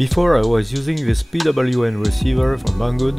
Before I was using this PWM receiver from Banggood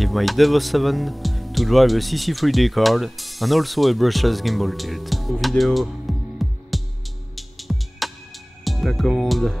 with my Devos 7 to drive a CC3D card and also a brushless gimbal tilt. Vidéo. La commande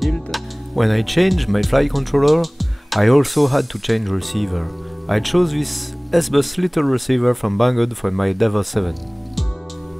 tilt. When I changed my flight controller, I also had to change receiver. I chose this S-Bus little receiver from Banggood for my Devos 7.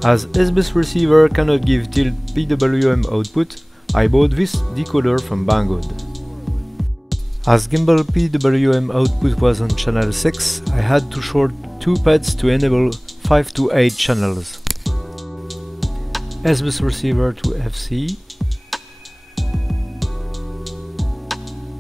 As S-Bus receiver cannot give tilt PWM output, I bought this decoder from Banggood. As gimbal PWM output was on channel 6, I had to short two pads to enable 5 to 8 channels. S-Bus receiver to FC,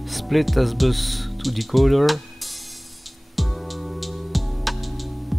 split S-Bus to decoder,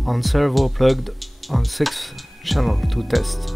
on servo plugged on 6 channel to test.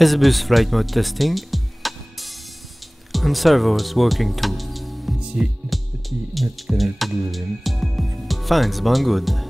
S-Bus flight mode testing, and servos working too. Thanks, Banggood.